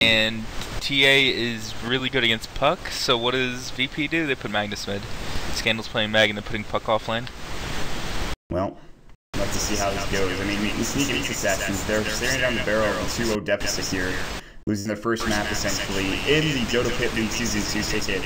And TA is really good against Puck, so what does VP do? They put Magnus mid. Scandal's playing Mag and they're putting Puck off lane. Well, let's see how this goes. I mean, we sneak into successions. They're staring down the barrel of a 2-0 deficit here, losing their first map essentially in the Dota Pit League Season 2 ticket.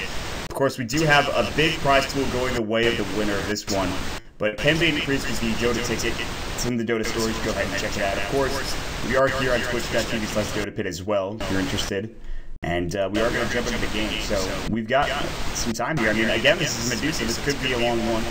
Of course, we do have a big prize pool going the way of the winner of this one, but it can be increased with the Dota ticket. It's in the Dota stories. Go ahead and check it out. Of course, we are here on twitch.tv slash Dota Pit as well, if you're interested. And uh, we are going to jump into the game, so we've got some time here. I mean, again, this is Medusa. This could be a long one,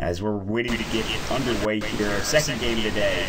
as we're waiting to get underway here. Our second game today.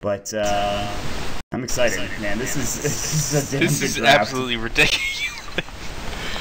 But uh, I'm excited, man. This is this is a damn This is absolutely ridiculous.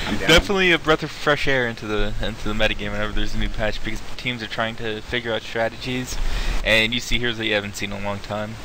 I'm down. Definitely a breath of fresh air into the into the metagame whenever there's a new patch because teams are trying to figure out strategies, and you see heroes that you haven't seen in a long time.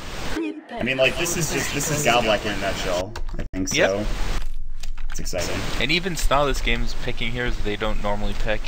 I mean, like this is just this is godlike in a nutshell. I think so. Yep. It's exciting. And even style this game is picking heroes that they don't normally pick.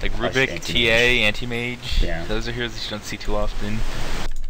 Like Hush, Rubik, Anti-Mage. TA, Anti-Mage. Yeah. Those are heroes that you don't see too often.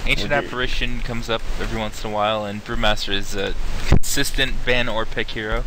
Ancient Well, dude- Apparition comes up every once in a while, and Brewmaster is a consistent ban or pick hero.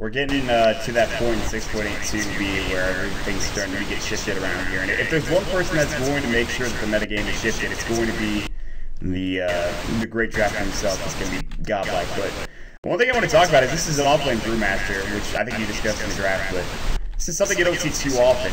We're getting uh, to that point in 6.82b where everything's starting to get shifted around here. And if there's one person that's going to make sure that the metagame is shifted, it's going to be the uh, the great drafter himself. It's going to be godlike. But one thing I want to talk about is this is an offlane brewmaster, which I think you discussed in the draft. But this is something you don't see too often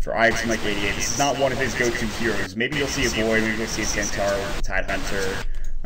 for IX Mike 88. This is not one of his go-to heroes. Maybe you'll see a Void, maybe you'll see a Centaur, Tide Hunter.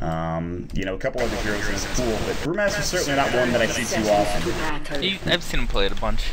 Um, you know, a couple other heroes in this pool, but Brewmaster's certainly not one that I see too often. I've seen him play it a bunch.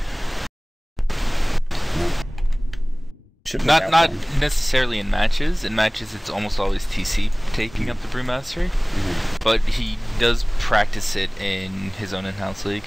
Should Not not him. necessarily in matches. In matches, it's almost always TC taking up the Brewmaster, Mm-hmm. but he does practice it in his own in-house league.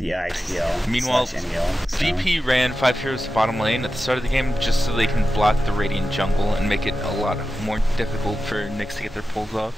The ICL. Meanwhile, NEL, so. VP ran five heroes to bottom lane at the start of the game just so they can block the Radiant jungle and make it a lot more difficult for Nyx to get their pulls off.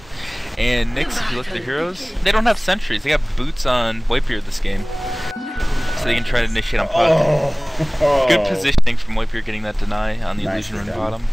And Nyx, if you look at their heroes, they don't have sentries. They got boots on Whitebeard this game. So they can try to initiate on Puck. Oh, oh. Good positioning from Whitebeard getting that deny on the Nicely illusion rune bottom.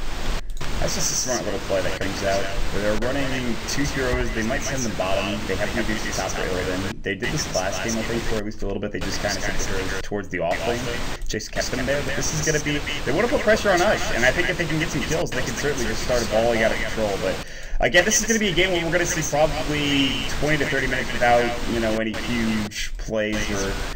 That's just a smart little play that comes out. Where they're running two heroes. They might send the bottom. They have reduced the top rail then. They did this last game, I think, for at least a little bit. They just kind of sent the heroes towards the off lane. Just kept them there. But this is going to be. They want to put pressure on us, And I think if they can get some kills, they can certainly just start a balling out of control. But again, this is going to be a game where we're going to see probably 20 to 30 minutes without, you know, any huge plays or.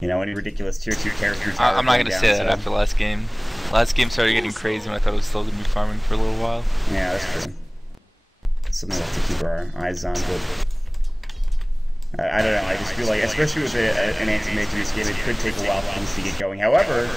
You know, any ridiculous tier 2 characters. I'm not going gonna say that after last game. Last game started getting crazy and I thought it was still gonna be farming for a little while. Yeah, that's true. Something we'll have to keep our eyes on, but I, I don't know. I just feel like, especially with a, a, an this game, it could take a while for things to get going. However,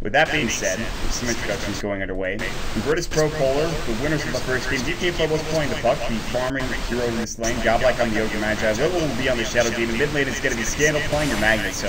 with that being said, some introductions going underway. Virtus Pro Polar, the winners of the first game. DK was playing the puck, the farming hero in this lane. Godlike on the Ogre Magi. Willow will be on the Shadow Demon. Mid lane is going to be Scandal playing your Magnet, so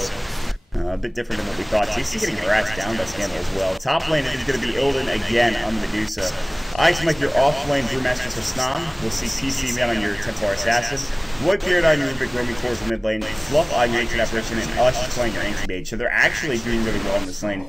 uh, a bit different than what we thought. TC getting harassed down by Scandal as well. Top lane is going to be Illidan again on Medusa. I Ice like your off lane Brewmaster for Snom. We'll see TC man on your Templar Assassin. Whitebeard on your Rubik roaming towards the mid lane. Fluff on your Ancient Apparition. And Ush playing your Anti-Mage. So they're actually doing really well in this lane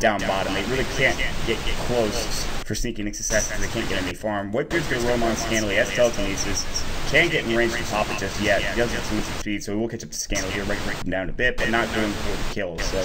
down bottom. They really can't get close for sneaking Nyx Assassins. They can't get any farm. Whitebeard's going to roam on Scandal. He has telekinesis. Can't get in range to pop it just yet. He doesn't have too much speed, so we will catch up to Scandal here, right, him down a bit, but not going for the kills. So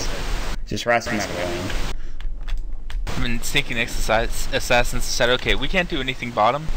just harassing him out of lane. I mean, sneaking assass- assassins said, okay, we can't do anything bottom,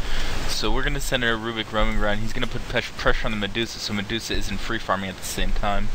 so we're gonna send our Rubik roaming around. He's gonna put pressure on the Medusa, so Medusa isn't free farming at the same time.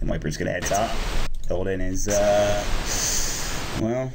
And Wiper's gonna head top. Illidan is, uh, well,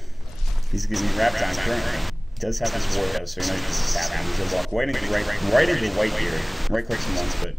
he's be wrapped on currently. He does have his ward though, so he knows this is happening. He's gonna walk right into right, right into Whitebeard. Right clicks him once, but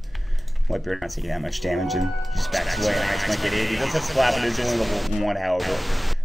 Whitebeard not taking that much damage, and he just backs away. And Ice might get it. He does have slap, but it's only level one, however.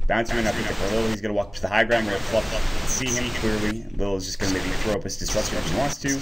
Bouncing in, I think, for Lil, he's gonna walk to the high ground. We're gonna fluff, up, see him clearly. Lil is just gonna maybe throw up his disruption if he wants to.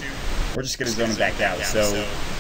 We're just gonna zone him back out. So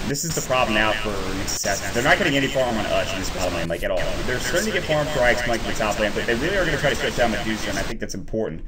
this is the problem now for Nyx Assassins. They're not getting any farm on us in this bottom lane, like at all. They're starting to get farm for Ix Mike in the top lane, but they really are gonna try to shut down Medusa, and I think that's important.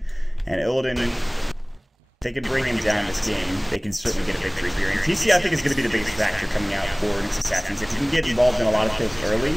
And Illidan, they can bring him down this game, they can certainly get a victory here. And TC, I think, is gonna be the biggest factor coming out for Nyx Assassins. If you can get involved in a lot of kills early,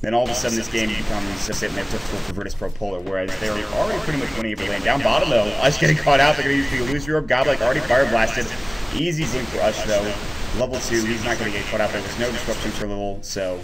then all of a sudden this game becomes a bit more difficult for Virtus Pro Polar, whereas they're already pretty much winning every lane. Down bottom though, Ush getting caught out, they're gonna use the illusion orb, Godlike already fire blasted. Easy blink for Ush though. level 2, he's not going to get caught out. There was no disruption for Lil, so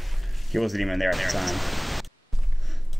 he wasn't even there at the time.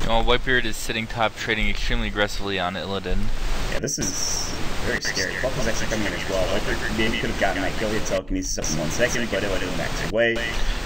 Well, Whitebeard is sitting top, trading extremely aggressively on Illidan. Yeah, this is very scary. Fluff was actually coming in as well. Whitebeard maybe could have gotten that kill. He had telekinesis up in one second, but Illidan backs away.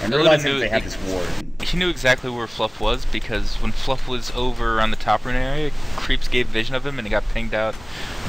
And realizing that they have this ward. He knew exactly where Fluff was because when Fluff was over on the top rune area, Creeps gave vision of him and he got pinged out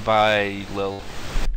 by Lil.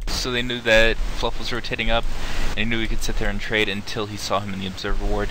So they knew that Fluff was rotating up, and he knew he could sit there and trade until he saw him in the Observer ward.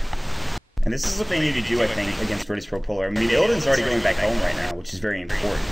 And this is what they need to do, I think, against Virtus Pro Polar. I mean, Illidan's already going back home right now, which is very important.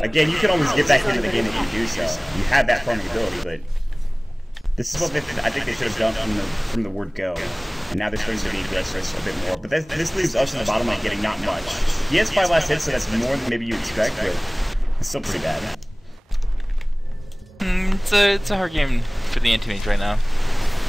Again, you can always get back into the game if you do so. You have that farming ability, but this is what they, I think they should have done from the from the word go. And now they're starting to be aggressive a bit more. But this, this leaves us in the bottom line getting not much. He has five last hits, so that's more than maybe you expect, but it's still pretty bad. Mm, it's a it's a hard game for the anti-mage right now.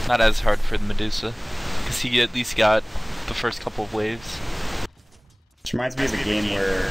Not as hard for the Medusa, because he at least got the first couple of waves. Which reminds me of a game where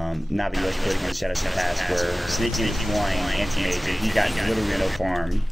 um, Navi was played against Shadows in the past, where Sneaky was flying anti-mage, and he got literally no farm.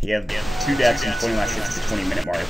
He had two deaths and 20 last hits at the 20 minute mark,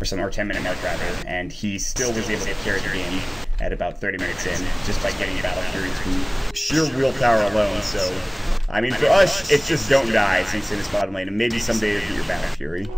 or some or 10 minute mark rather, and he still was able to carry the game at about 30 minutes in, just by getting Battle from sheer willpower alone. So, I mean, for us, it's just don't die since in his bottom lane, and maybe someday it'll be your Battle Fury.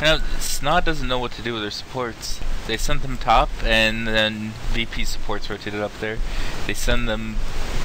Know, Snod doesn't know what to do with their supports. They send them top, and then VP supports rotated up there. They send them...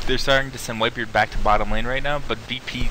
They're starting to send Whitebeard back to bottom lane right now, but VP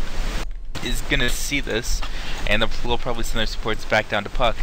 is gonna see this, and they'll probably send their supports back down to Puck.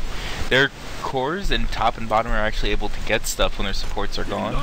Their cores and top and bottom are actually able to get stuff when their supports are gone,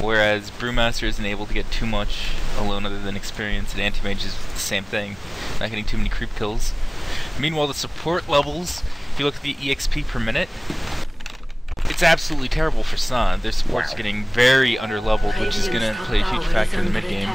whereas Brewmaster isn't able to get too much alone other than experience, and Anti-Mage is the same thing, not getting too many creep kills. Meanwhile, the support levels if you look at the EXP per minute, it's absolutely terrible for Sun. Their support's wow. getting very under-leveled, which is going to play a huge factor in the mid-game.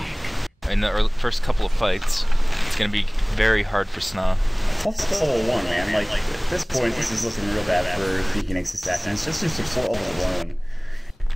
In the first couple of fights, it's going to be very hard for Sna. Tough still level 1, man. Like, at this point, this is looking real bad for Phoenix Assassins. Just their support level alone.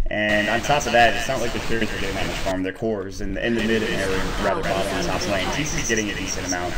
And on top of that, it's not like the carries are getting that much farm. Their cores in the, in the mid and rather bottom and top lane. TC's getting a decent amount.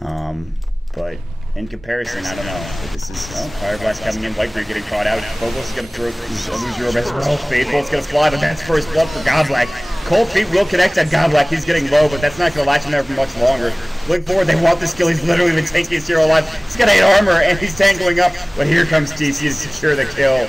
Um, but in comparison, I don't know. This is oh, Fire Blast coming in, Whitebeard getting caught out. Phobos is gonna throw lose your best well. Faithful's gonna fly, but that's first blood for Goblak. Cold Feet will connect on Goblak. He's getting low, but that's not gonna latch him there for much longer. Look forward, they want this kill. He's literally the tankiest hero alive. He's got 8 armor and he's tangling up, but here comes TC to secure the kill.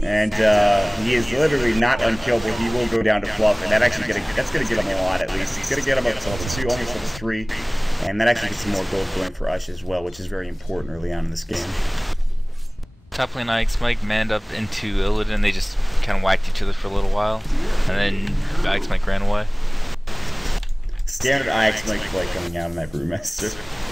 And uh, he is literally not unkillable. He will go down to Fluff, and that actually gonna, that's going to get him a lot at least. It's going to get him up to level 2, almost level 3. And that actually gets some more gold going for Ush as well, which is very important early on in this game. Top lane Ix Mike manned up into Illidan. They just kind of whacked each other for a little while. And then Ix Mike ran away. Standard Ix Mike play coming out in that Brewmaster.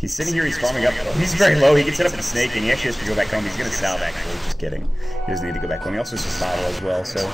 He's sitting here, he's farming up. He's very low, he gets hit up with a snake, and he actually has to go back home. He's gonna salve, actually. Just kidding. He doesn't need to go back home. He also has a bottle as well, so...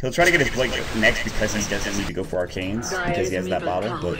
He'll try to get his Blink next because he doesn't need to go for Arcanes, because he has that bottle, but...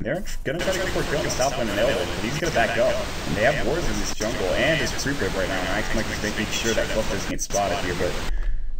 They're gonna try to go for a kill with Southland and Illidan, but he's gonna back up. And they have wards in this jungle, and his creep wave right now, and I expect to making sure that Fluff doesn't get spotted here, but...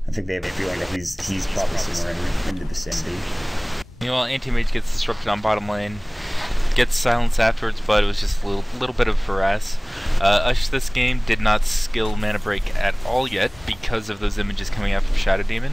I think they have a feeling that he's he's probably somewhere in, in the vicinity. Meanwhile, Anti-Mage gets disrupted on bottom lane gets silenced afterwards, but it was just a little, little bit of harass. Uh, Ush this game did not skill Mana Break at all yet because of those images coming out from Shadow Demon.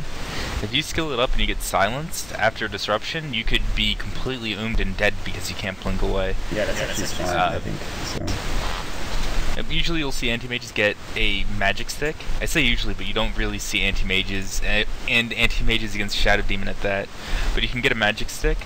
If you skill it up and you get silenced after disruption, you could be completely oomed and dead because you can't blink away. Yeah, that's actually smart, uh, I think. So. Usually you'll see anti-mages get a magic stick. I say usually, but you don't really see anti-mages, uh, and anti-mages against Shadow Demon at that. But you can get a magic stick,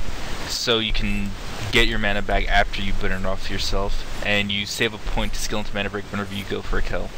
so you can get your mana back after you burn it off yourself, and you save a point to skill into mana break whenever you go for a kill.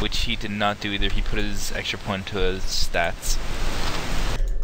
Which he did not do either, he put his extra point to his stats.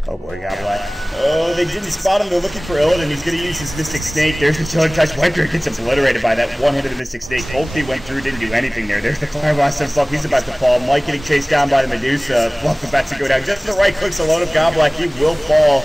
Oh boy, Goblak. Oh, they didn't spot him. They're looking for Illidan. He's going to use his Mystic Snake. There's the Chilling Touch. Whitebeard gets obliterated by that one hit of the Mystic Snake. Feet went through, didn't do anything there. There's the Fire Blast of Fluff. He's about to fall. Mike getting chased down by the Medusa. Fluff about to go down. Just the right clicks alone of Goblak. He will fall.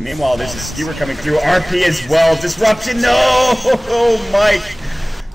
Meanwhile, there's a skewer coming through. RP as well. Disruption. No! Oh, Mike.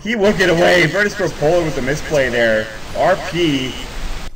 He will get away. Virtus Pro Polar with the misplay there. RP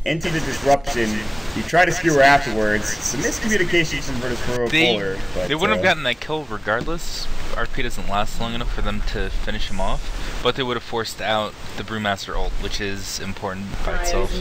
into the disruption. You try to skewer afterwards. Some miscommunication from Virtus Pro They, Polar, but they wouldn't uh, have gotten that kill regardless. RP doesn't last long enough for them to finish him off, but they would have forced out the Brewmaster ult, which is important by itself.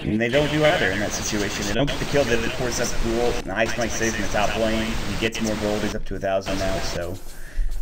And they don't do either in that situation. They don't get the kill. They of course that's cool. Nice Mike saves in the top lane. He gets more gold. He's up to a thousand now. So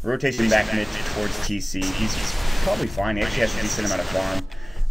rotation back mid towards TC. He's probably fine. He actually has a decent amount of farm.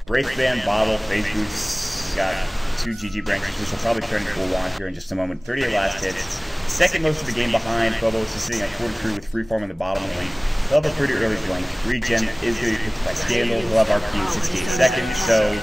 Wraith Band, Bottle, Phase Got two GG branches, which will probably turn into a wand here in just a moment. 38 last hits. Second most of the game behind. Phobos is sitting at 43 with free farm in the bottom of the lane. He'll have a pretty early blink. Regen is going to be picked by Scandal. He'll have RP in 68 seconds. So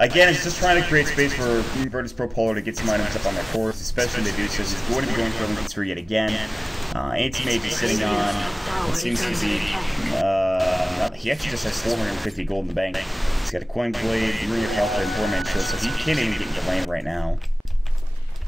Again, it's just trying to create space for Virtus Pro Polar to get some items up on their course, especially if they so. He's going to be going for Olympics 3 yet again. Uh, Anti-Mage is sitting on, it seems to be, uh, he actually just has 450 gold in the bank. He's got a Quelling Blade, Ring of Health, and 4-man shield, so he can't even get into lane right now.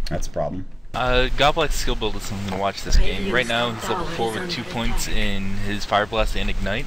That's a problem. Uh, Goblak's skill build is something to watch this game. Right now, he's level 4 with 2 points in his Fire Blast and Ignite.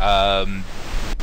Um,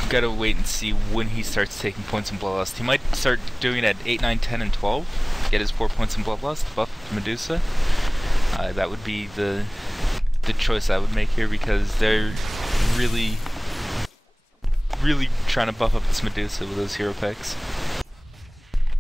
gotta wait and see when he starts taking points in Bloodlust. He might start doing it at 8, 9, 10, and 12. Get his 4 points in Bloodlust, buff Medusa. Uh, that would be the the choice I would make here because they're really, really trying to buff up this Medusa with those hero picks.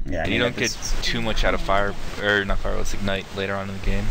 Yeah, and you don't get too much out of Fire, or not Fire, let's Ignite later on in the game.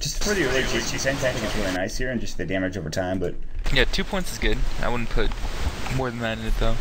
Just for the early GC, I think it's really nice here and just the damage over time, but... Yeah, two points is good. I wouldn't put more than that in it though.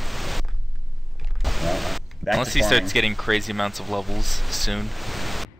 Well, Unless he starts getting crazy amounts of levels soon.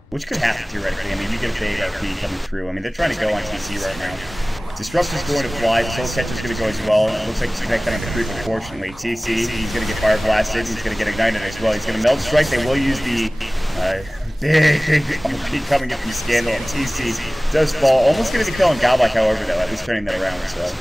Which could happen theoretically. I mean, you get a big RP coming through. I mean, they're trying to go on TC right now. Disruption's going to fly, Soul Catcher's going to go as well. It looks like he's connected on the creep, unfortunately. TC, he's going to get fire blasted, he's going to get ignited as well. He's going to melt strike, they will use the uh, big RP coming in from Scandal, and TC does fall. Almost going to be killing Godlike, however, though, at least turning that around well.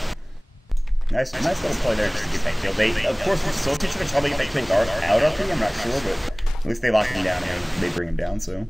Nice, nice little play there just to get that kill. They, of course, with Soul Catcher, they probably get that kill out, out of him, I'm not sure, but at least they lock him down and they bring him down, so...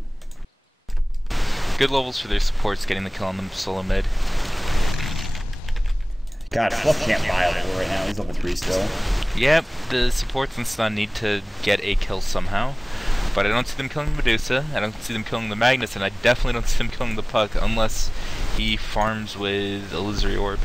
Good levels for their supports, getting the kill on them solo mid. God, Fluff can't buy a right now. He's level 3 still. Yep, the supports and stun need to get a kill somehow. But I don't see them killing Medusa, I don't see them killing the Magnus, and I definitely don't see them killing the Puck unless he farms with Illusory Orb.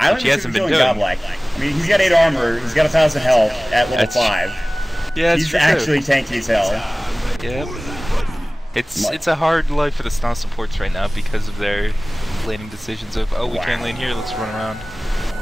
I don't he hasn't been doing. Godlike. I mean, he's got 8 armor, he's got a 1,000 health at level That's 5. Yeah, He's actually true. tanky as hell. Yep. It's it's a hard life for the stun supports right now because of their laning decisions of oh we Wow. can't lane here let's run around.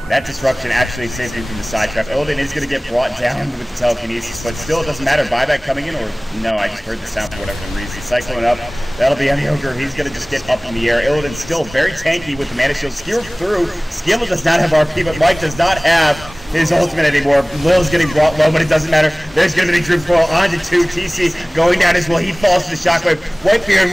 That disruption actually saves him from the side trap. Illidan is going to get brought down with the telekinesis, but still it doesn't matter. Buyback coming in, or no, I just heard the sound for whatever reason. Cycling up, that'll be on ogre. He's going to just get up in the air. Illidan still very tanky with the mana shield. Skewer through. Skilla does not have RP, but Mike does not have his ultimate anymore. Lil's getting brought low, but it doesn't matter. There's going to be Dream Coil onto two. TC going down as well. He falls to the shockwave. Whitebeard,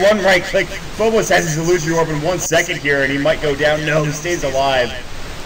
one right click. Phobos has his illusory orb in one second here, and he might go down. No, he stays alive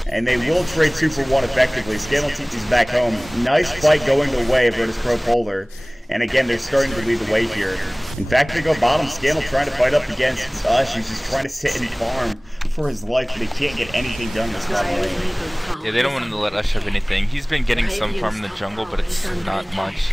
and they will trade two for one effectively. Scandal teaches back home. Nice fight going the way of Virtus Pro Polar. And again, they're starting to lead the way here. In fact, they go bottom. Scandal trying to fight up against Ush. He's just trying to sit and farm for his life, but he can't get anything done this bottom lane. Yeah, they don't want him to let Ush have anything. He's been getting some farm in the jungle, but it's not much.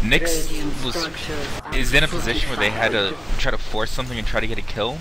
Nyx was is in a position where they had to try to force something and try to get a kill.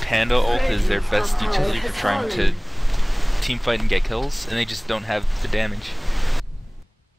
Panda ult is their best utility for trying to team fight and get kills, and they just don't have the damage.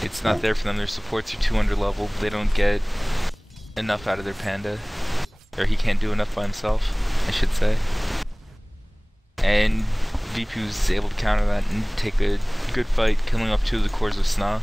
It's not there for them. Their supports are too under leveled. They don't get enough out of their panda, or he can't do enough by himself, I should say. And VP was able to counter that and take a good fight, killing off two of the cores of Sna.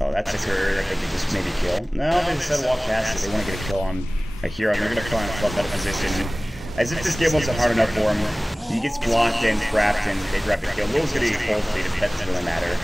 Oh, that's a career that they could just maybe kill. No, they to walk past it. They want to get a kill on a hero. They're going to try and flip that position. As if this game wasn't hard enough for him. He gets blocked and trapped, and they grab the kill. Going to get cold feet if that doesn't really matter.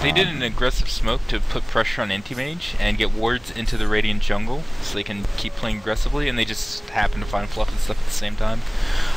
They did an aggressive smoke to put pressure on Anti-Mage and get wards into the Radiant jungle so they can keep playing aggressively and they just happen to find fluff and stuff at the same time.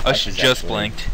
Ush just actually- blinked.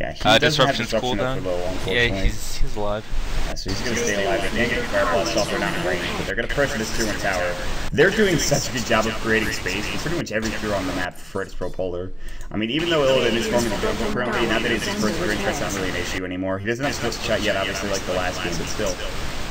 Yeah, he Uh, doesn't have disruption's disruption up cooldown. for Lil, Yeah, he's he's alive. Yeah, so he's gonna stay alive. They can't get fireball itself, they're not range, but they're gonna pressure this tier 1 tower. They're doing such a good job of creating space for pretty much every hero on the map for Virtus Pro Polar. I mean, even though Illidan is forming the jungle currently, now that he's his first range, that's not really an issue anymore. He doesn't have Swift shot yet, obviously, like the last game, but still.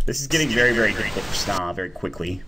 This is getting very, very difficult for Sna very quickly.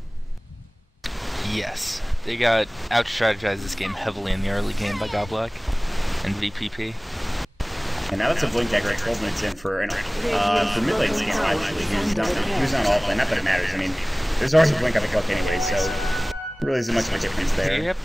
Yes. They got out-strategized this game heavily in the early game by Goblak and VPP. And now that's a Blink Dagger at 12 minutes in for an, uh, for mid lane scan, actually. Not, not all play. Not that it matters. I mean, there's already Blink on the clock anyway, so really isn't much of a difference there. Yep.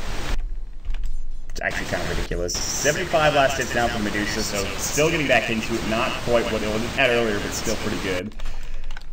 It's actually kind of ridiculous. 75 last hits down from Medusa, so still getting back into it. Not quite what it was at earlier, but still pretty good.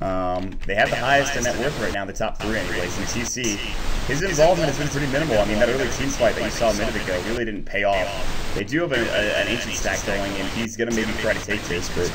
Um, they have the highest in net worth right now, the top three anyways, in TC. His involvement has been pretty minimal. I mean, that early team fight that you saw a minute ago really didn't pay off. They do have a, a, an ancient stack going, and he's going to maybe try to take this, but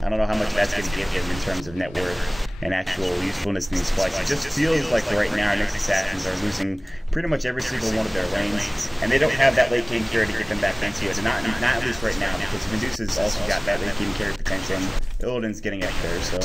I don't know how much that's going to give him in terms of net worth and actual usefulness in these fights. It just feels like right now Nyx Assassins are losing pretty much every single one of their lanes, and they don't have that late game carry to get them back into it, not, not at least right now, because Medusa's also got that late game carry potential, and Illidan's getting up there, so...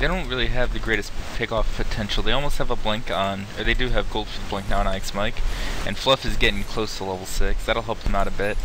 They don't really have the greatest pick-off potential. They almost have a blink on, or they do have gold for blink now on Ix Mike, and Fluff is getting close to level 6. That'll help them out a bit.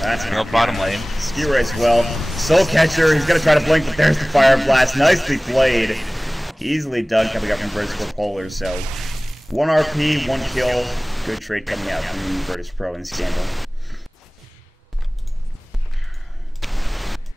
That's no bottom lane. Skewer as well. Soul Catcher, he's gonna try to blink, but there's the Fire Blast. Nicely played. Easily done coming up from British Virtus Polar, so... One RP, one kill. Good trade coming out from Virtus Pro and Scandal.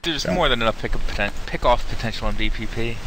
There's so. more than enough pick, poten pick off potential on VPP,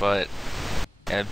but uh,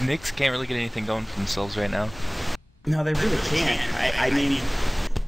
Nyx can't really get anything going for themselves right now. No, they really can't. I, I mean,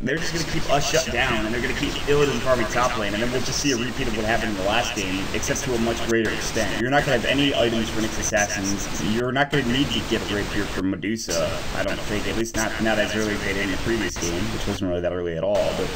they're just going to keep us shut down, and they're going to keep Illidan farming top lane, and then we'll just see a repeat of what happened in the last game, except to a much greater extent. You're not going to have any items for Nyx Assassins. You're not going to need to get a rapier from Medusa, I don't think, at least not, not as early as they did in the previous game, which wasn't really that early at all. But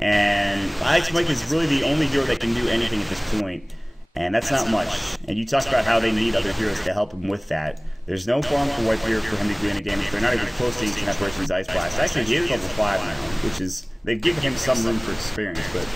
And Alex Mike is really the only hero that can do anything at this point. And that's not much. And you talked about how they need other heroes to help them with that. There's no farm for Whitebeard for him to do any damage. They're not even close to Ancient Apparition's Ice Blast. Actually, he is level 5 now, which is... They give him some room for experience, but...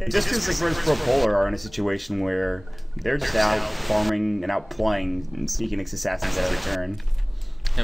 It just feels like Virtus Pro Polar are in a situation where they're just out farming and out playing and sneaking Assassins at every turn.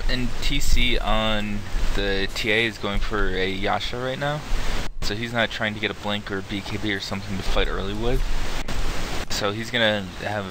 And TC on the TA is going for a Yasha right now. So he's not trying to get a Blink or BKB or something to fight early with so he's gonna have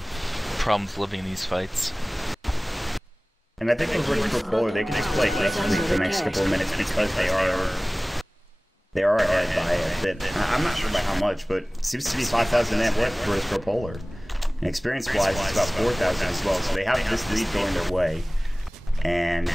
problems living these fights. And I think with Virtus Pro Polar, they can just play aggressively for the next couple of minutes because they are they are ahead by a bit. I'm not sure by how much, but it seems to be 5,000 net worth for Virtus Pro Polar. And experience-wise, it's about 4,000 as well, so they have this lead going their way. And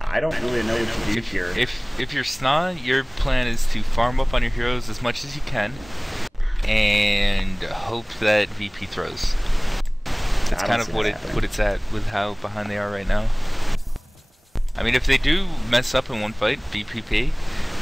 I don't really know what to do if, here. If if you're Sna, your plan is to farm up on your heroes as much as you can, and hope that VP throws. That's kind of what it what it's at with how behind they are right now. I mean, if they do mess up in one fight, VPP,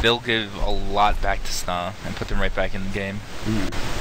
they'll give a lot back to Sna and put them right back in the game. Mm.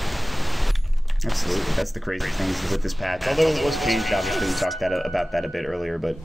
Absolutely, that's the crazy thing with this patch. Although it was changed, obviously, we talked that, about that a bit earlier, but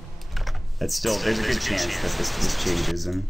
that's still there's a good chance that this, this changes. And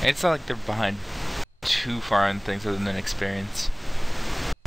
it's not like they're behind too far on things other than experience.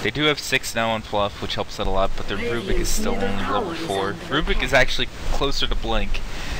They do have 6 now on Fluff, which helps out a lot, but their Rubik is still only level 4. Rubik is actually closer to Blink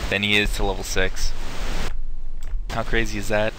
than he is to level 6. How crazy is that?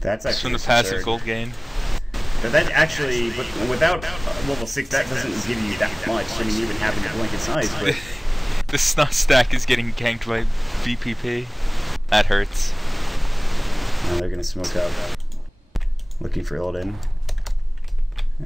That's actually from the passive gold gain. But that actually, without level 6, that doesn't give you that much. I mean, even having a Blink is nice, but... the Snot stack is getting ganked by VPP. That hurts. Now they're gonna smoke up. Looking for Illidan.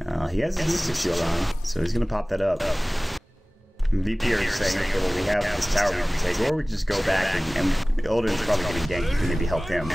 Uh, he has his Shield on, so he's gonna pop that up. VP are saying, okay, well, we have this tower we can take, or we just go back and, and probably getting ganked. You can maybe help him.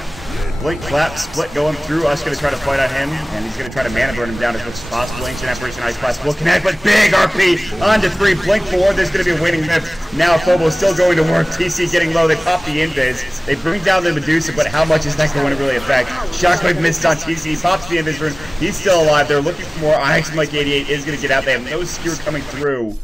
Blink, clap, split going through. Us gonna try to fight on him, and he's gonna try to mana burn him down as much as possible. Ancient Apparition Ice Blast will connect, but big RP onto three. Blink forward. There's gonna be a winning mip. Now Phobo still going to work. TC getting low. They pop the invis. They bring down the Medusa, but how much is that going to really affect? Shockwave missed on TC. Pops the invis rune. He's still alive. They're looking for more. Onyx Mike 88 is gonna get out. They have no skewer coming through.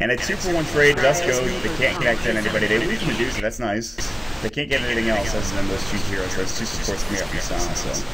And a two for one trade just goes. They can't connect to anybody. They lose Medusa. That's nice. They can't get anything else other than those two heroes. Those two supports coming up from Sana. So.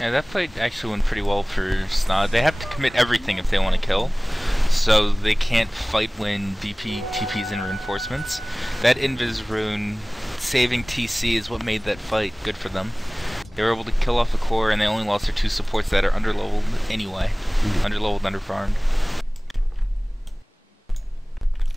Yeah, that fight actually went pretty well for Snod. They have to commit everything if they want to kill. So they can't fight when VP TP's in reinforcements. That Invis rune saving TC is what made that fight good for them. They were able to kill off a core and they only lost their two supports that are underleveled anyway. Mm -hmm. Underleveled, underfarmed.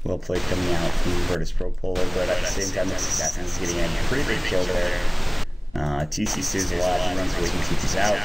Well played coming out from Virtus Pro Polar, but at the same time, this Assassin is getting a pretty big kill there. Uh, TC saves a lot, he runs away and TC's out.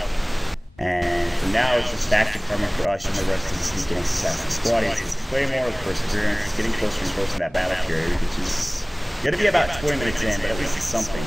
And for now, it's just back to Karma Crush and the rest of the sneaking Assassin squad. He's Claymore with Perseverance, getting closer and closer to that Battle Fury, which is going to be about 20 minutes in, but at least it's something.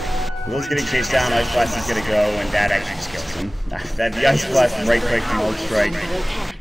Will's getting chased down, Ice Blast is to go, and that actually just kills him. that the Ice Blast right click from Old Strike,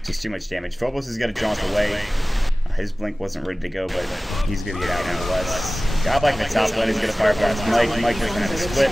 just too much damage. Phobos is to jaunt away. His blink wasn't ready to go, but he's going to get out nonetheless. Godlike in the top lane is going to fire blast Mike. Mike is going to have a split.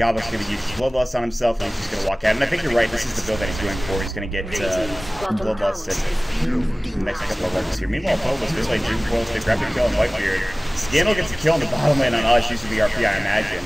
To use Bloodlust on himself, and he's just going to walk out. And I think you're right, this is the build that he's going for. He's going to get uh, Bloodlust at the next couple of levels here. Meanwhile, Phobos goes like Dream Coils, they grab the kill on Whitebeard. Scandal gets a kill in the bottom lane on Ush using the RP, I imagine.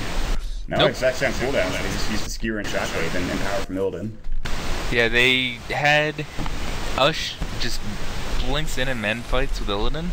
No, nope. it's actually on cooldown, so they just used the Skewer and Shockwave and, and Power from Illidan. Yeah, they had Ush just blinks in and man fights with Illidan,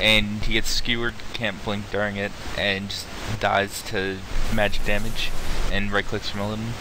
and he gets skewered, can't blink during it, and just dies to magic damage and right clicks from Illidan.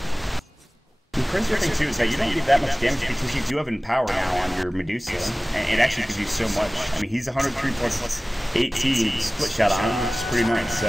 The crazy thing too is that you don't get that much damage because you do have Empower now on your Medusa, and it actually gives you so much. I mean, he's 103 plus 18 split shot on him, which is pretty nice. So.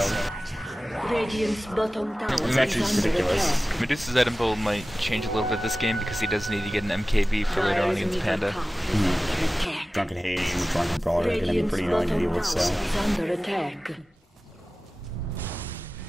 It's actually just ridiculous. Medusa's item build might change a little bit this game because he does need to get an MKB for later on against Panda. Mm. Drunken Haze and Drunken Brawler are going to be pretty annoying to deal with, so. Under attack.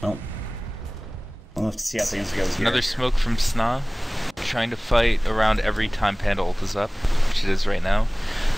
Well, We'll have to see how things go here. Another smoke from Sna, trying to fight around every time Panda ult is up, which it is right now.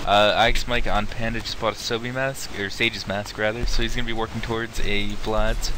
Uh, Ix Mike on Panda just bought a Sobi mask, or Sage's mask rather, so he's going to be working towards a Vlad's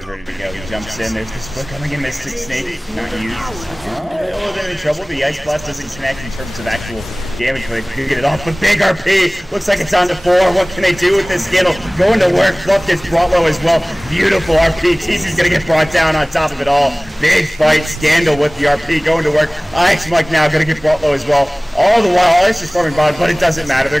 ready to go. He jumps in. There's the split coming in. Mystic Snake, not used. Oh, they're in trouble. The Ice Blast doesn't connect in terms of actual damage, but they can get it off. But big RP. Looks like it's on to four. What can they do with this Scandal? Going to work. Fluff gets brought low as well. Beautiful RP. TC's going to get brought down on top of it all. Big fight. Scandal with the RP going to work. Ix Mike now going to get brought low as well. All the while, Ice is farming bottom, but it doesn't matter. They're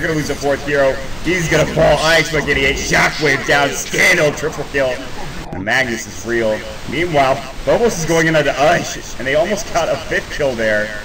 going to lose a fourth hero. He's going to fall. Ix Mike getting a shockwave down. Scandal triple kill. Magnus is real. Meanwhile, Phobos is going into Ush, and they almost got a fifth kill there.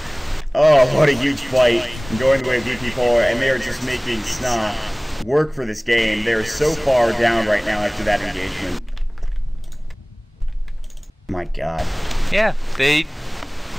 Oh, what a huge fight. Going the way of VP Polar, and they are just making Sna work for this game. They're so far down right now after that engagement. My god. Yeah, they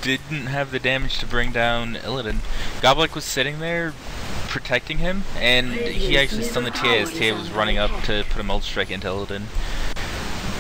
didn't have the damage to bring down Illidan. Goblak was sitting there protecting him, and he actually stunned the TA as TA was running up to put a Multi Strike into Illidan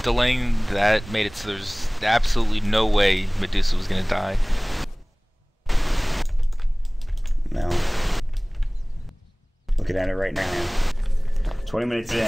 delaying that made it so there's absolutely no way Medusa was gonna die. No. Looking at it right now. 20 minutes in.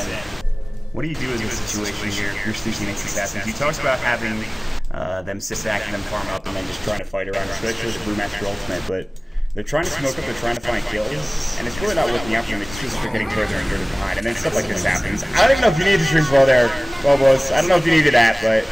What do you do in this situation here you're sneaking Nix Assassins? You talks about having uh, them sit back and then farm up and then just trying to fight around, especially the Brewmaster Ultimate, but they're trying to smoke up, they're trying to find kills, and it's really not working out for them. It's just they're getting further and further behind, and then stuff like this happens. I don't even know if you need the stream ball there, Phobos. I don't know if you needed that, but...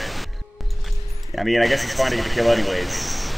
I mean, I guess it's fine to get the kill anyways.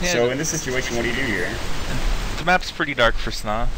Yeah, so in this situation, what do you do here? The map's pretty dark for Sna.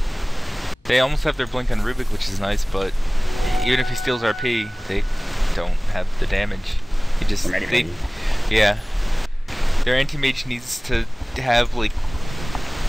They almost have their blink on Rubik, which is nice, but even if he steals RP, they don't have the damage. He just... They, yeah. Their anti-mage needs to have, like,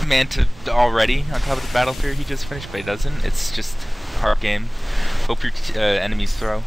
Manta already on top of the battle battlefield he just finished, but he doesn't. It's just hard game. Hope your uh, enemies throw.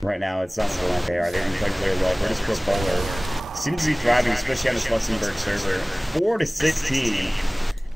Right now, it's not so like they are. They're doing quite very well. We're just Pro Polar seems to be thriving, especially on this Luxembourg server. 4 to 16.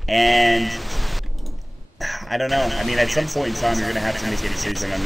And I don't know. I mean, at some point in time, you're going to have to make a decision on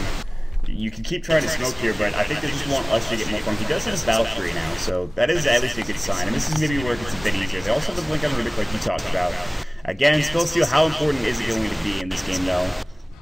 you can keep trying to smoke here, but I think they just want us to get more from He does have his free now, so that is at least a good sign. And this is maybe where it gets a bit easier. They also have the blink on Rubik like you talked about. Again, Spell Steal, how important is it going to be in this game, though?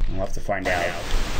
We'll have to find out.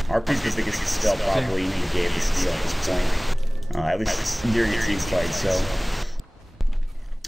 RP's the biggest spell probably in the game, at this point. Uh, at least during a team fight, so...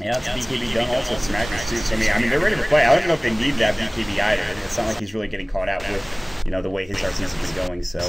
Yeah, it's BKB done also Smackers too. So I mean, I mean they're ready to play. I don't know if they need that BKB either. It's not like he's really getting caught out with, you know, the way his RPs been going. So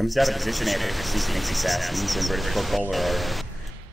Comes out of position after seeking assassins and Virtus Pro are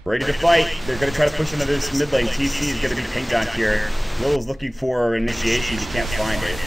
ready to fight. They're going to try to push into this mid lane. TC is going to be pinged on here. Willow's looking for initiation. He can't find it.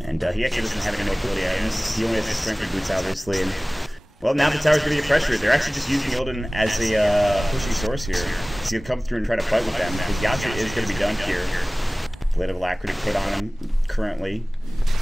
And uh, he actually doesn't have any mobility items. He only has the strength boots, obviously. And, well, now the tower's going to get pressured. They're actually just using Illidan as a uh, pushing source here. He's going to come through and try to fight with them, because Yasha is going to be done here. Blade of Alacrity put on him currently.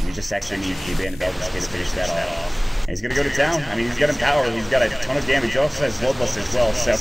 We just actually need the Band of Eldritch to finish that off. He's gonna go to town. I mean, he's got Empower, he's got a ton of damage. He also has Bloodlust as well, so...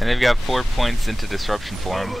And they've got four points into Disruption for him.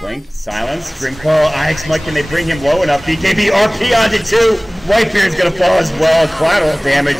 Blink, silence, Dream Coil, Ix Mike, can they bring him low enough? BKB RP onto two! Whitebeard's gonna fall as well, collateral damage.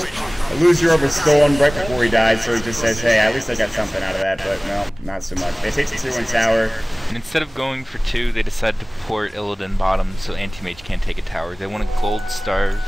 A loser over stolen right before he died, so he just says, hey, at least I got something out of that, but no, not so much. They take the 2 in tower. And instead of going for two, they decide to port Illidan bottom so Anti-Mage can't take a tower. They want to gold starve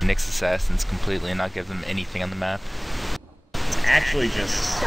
Nyx Assassins completely and not give them anything on the map. It's actually just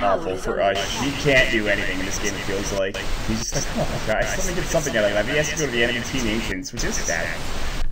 awful for us. He can't do anything in this game, it feels like. He's just like, oh guys, let me get something out of that. He has to go to the enemy team ancients, which is sad.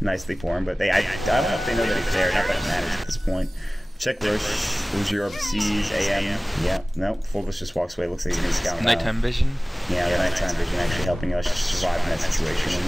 Nicely for him, but they I, I don't know if they know that he's there. Not that it matters at this point. Check Rosh, lose your overseas, AM. Yeah, no, Phobos just walks away. Looks like he's scouting. Nighttime vision? Yeah, the nighttime vision actually helping us survive in that situation.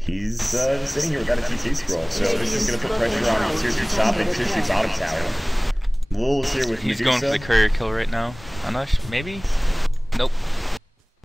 He's uh, sitting here without a TP scroll, so this is going to put pressure on Tier 2 top and Tier 2 bottom tower. Lil's here with He's Medusa. going for the courier kill right now. Anush, maybe? Nope.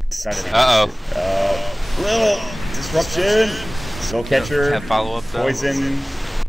Decided Uh-oh. Uh, Lil, disruption, soul catcher, Have follow up though. poison,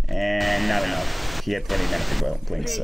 and not enough. He had plenty of mana for blink, so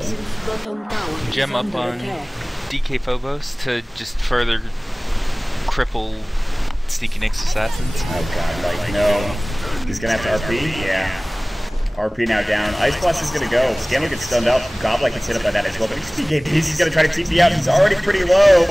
Gem up on DK Phobos to just further cripple Sneaky Nyx Assassins. oh god, like no, he's gonna have to RP. Yeah. RP now down. Ice Blast is gonna go. Scandal gets stunned up. Goblin gets hit up by that as well. But he's TP He's gonna try to TP out. He's already pretty low.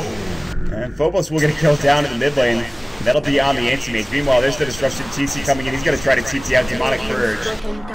And Phobos will get a kill down in the mid lane. That'll be on the anti-mage. Meanwhile, there's the disruption TC coming in. He's gonna try to TP out Demonic Purge.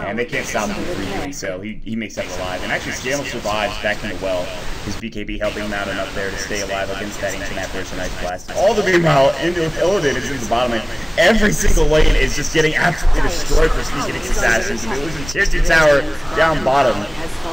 And they can't stop him from so. He, he makes that alive. And actually, Scandal survives back in the well. His BKB helping him out enough there to stay alive against that ancient apparition Ice Blast. All the meanwhile, Illidan is in the bottom lane. Every single lane is just getting absolutely destroyed for Sneaky Nyx Assassins. And they're losing tier 2 tower down bottom.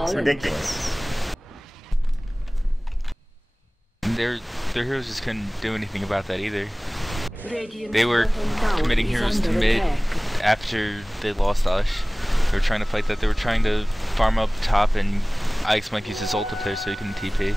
It's ridiculous. Their their heroes just couldn't do anything about that either. They were committing heroes to mid after they lost Ush. They were trying to fight that. They were trying to farm up top and Ix might use his ult up there so he can TP.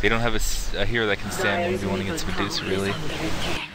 They don't have a hero that can stand 1v1 against Medusa really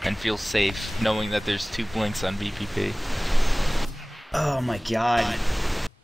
and feel safe knowing that there's two blinks on VPP. Oh my god.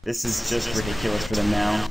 This is just ridiculous for them now.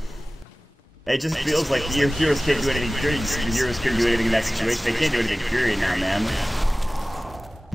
It just feels like your heroes can't do anything. Your heroes couldn't do anything in that situation. They can't do anything period now, man.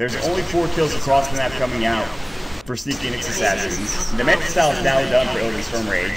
There's only four kills across the map coming out for Sneaky Nyx Assassins. The Manta Style is now done for Odin's Storm Rage.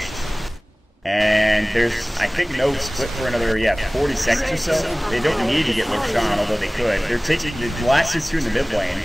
And there's, I think, no split for another, yeah, 40 seconds or so. They don't need to get Roshan, although they could. They're taking the last two in the mid lane.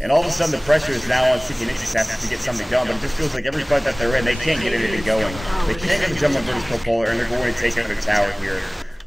And all of a sudden, the pressure is now on Sneaky Nyx Assassins to get something done, but it just feels like every fight that they're in, they can't get anything going. They can't get the jump on Virtus Pro Polar, and they're going to take another tower here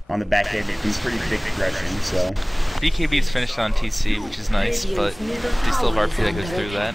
on the back end. It's pretty big progression, so... BKB's finished on TC, which is nice, but they still have RP that goes through that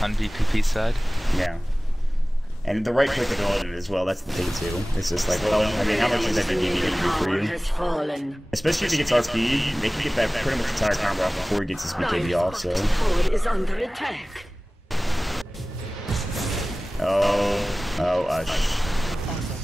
on VPP side. Yeah. And the right click ability as well, that's the thing too. It's just like, well, I mean, how much is that BKB going to do for you? has fallen. Especially if he gets RP, they can get that pretty much entire combo off before he gets his BKB off, so... Tower is under attack. Oh, oh, uh, Ush.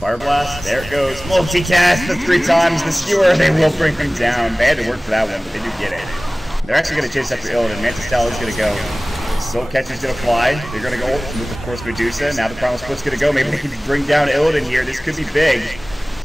Fire Blast, there it goes. Multicast the three times, the skewer, they will bring him down. They had to work for that one, but they do get it. They're actually going to chase after Illidan. Manta Style is going to go. Soul Catcher's going to fly. They're going to go with, of course, Medusa. Now the Primal Split's going to go. Maybe they can bring down Illidan here. This could be big.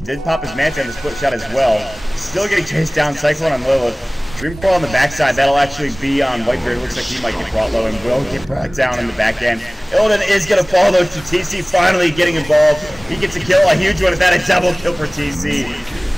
Did pop his Manta on the split shot as well. Still getting chased down. Cyclone on Lilith. Dream Coil on the backside, that'll actually be on Whitebeard. Looks like he might get brought low and will get brought down in the back end. Illidan is going to fall though to TC, finally getting involved. He gets a kill, a huge one at that, a double kill for TC.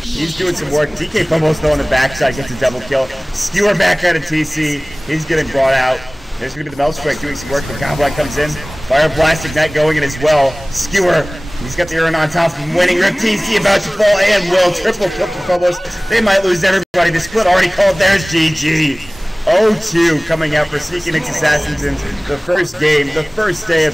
He's doing some work. DK Phobos though on the backside gets a double kill. Skewer back out of TC. He's getting brought out. There's going to be the Meld Strike doing some work, but Goblin comes in. Fire Blast Ignite going in as well. Skewer, he's got the Aaron on top, winning. Rip TC about to fall, and will triple kill for. They might lose everybody. The split already called. There's GG. 0-2 coming out for Sneaky Nyx Assassins in the first game, the first day of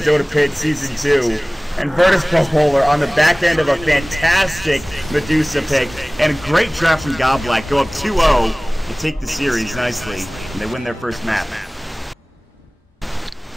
Dota Pit Season 2. And Virtus Pro Polar on the back end of a fantastic Medusa pick and a great draft from Goblak go up 2-0 to take the series nicely, and they win their first map.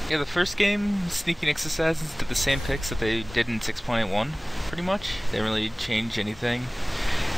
Yeah, the first game, Nyx Assassins did the same picks that they did in 6.81, pretty much. They didn't really change anything.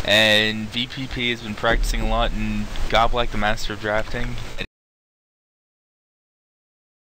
And VPP has been practicing a lot, and Goblak, the master of drafting,